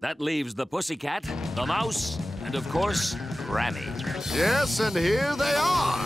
That leaves the pussycat, the mouse, and of course, Granny. Yes, and here they are.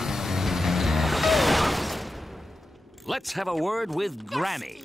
Let's have a word with Granny.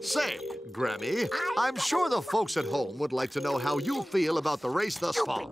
Say, Granny, I'm sure the folks at home would like to know how you feel about the race thus far.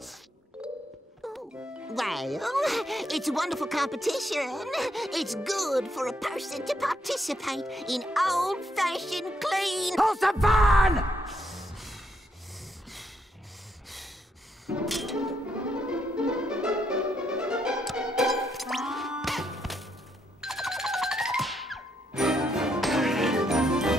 Oh, well, it's a wonderful competition. It's good for a person to participate in old-fashioned clean... Hold some fun!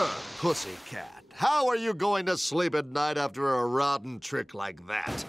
Mr. Pussycat, how are you going to sleep at night after a rotten trick like that?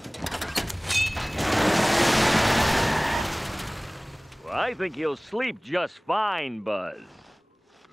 Well, I think you'll sleep just fine, Buzz.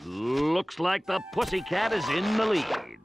Looks like the pussycat is in the lead.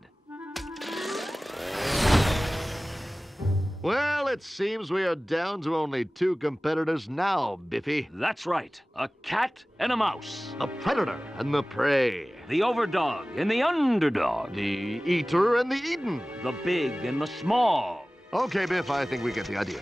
Well, it seems we are down to only two competitors now, Biffy. That's right, a cat and a mouse. The predator and the prey. The overdog and the underdog. The eater and the eaten. The big and the small. Okay, Biff, I think we get the idea.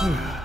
嗯。